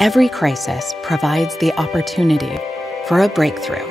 Every crisis provides the opportunity for a breakthrough.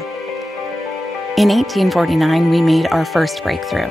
In 1849, we made our first breakthrough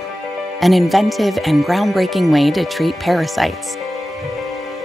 an inventive and groundbreaking way to treat parasites.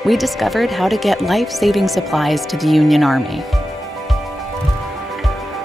We discovered how to get life saving supplies to the Union Army.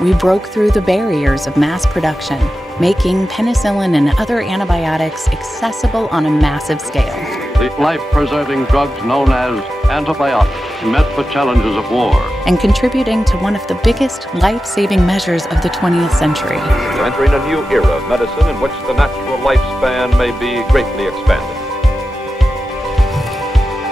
We broke through the barriers of mass production, making penicillin and other antibiotics accessible on a massive scale. The life preserving drugs known as antibiotics met the challenges of war. And contributing to one of the biggest life saving measures of the 20th century. We're Entering a new era of medicine in which the natural lifespan may be greatly expanded.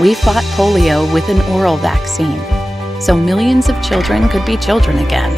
We fought polio with an oral vaccine, so millions of children could be children again.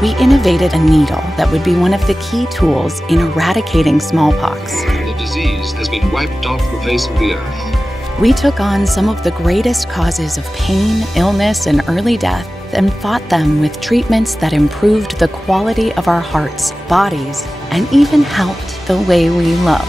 We innovated a needle that would be one of the key tools in eradicating smallpox. Disease has been wiped off the face of the earth. We took on some of the greatest causes of pain, illness, and early death and fought them with treatments that improved the quality of our hearts, bodies, and even helped the way we love.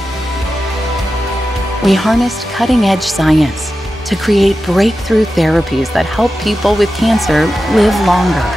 We harnessed cutting edge science to create breakthrough therapies that help people with cancer live longer.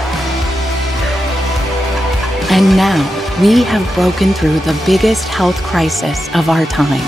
And now we have broken through the biggest health crisis of our time.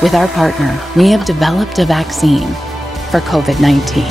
With our partner, we have developed a vaccine for COVID 19.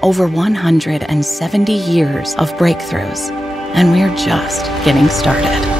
Over 170 years of breakthroughs, and we're just getting started.